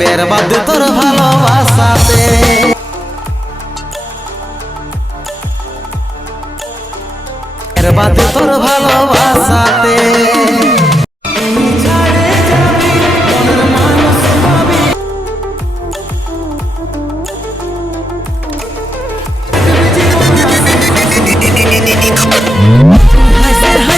পের বাদ তোর ভালোবাসাতে পের বাদ তোর ভালোবাসাতে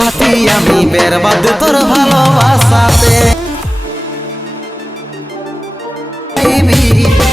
সাথী আমি বেরবাদ তোর ভালোবাসাতে।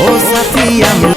ও সাথী আমি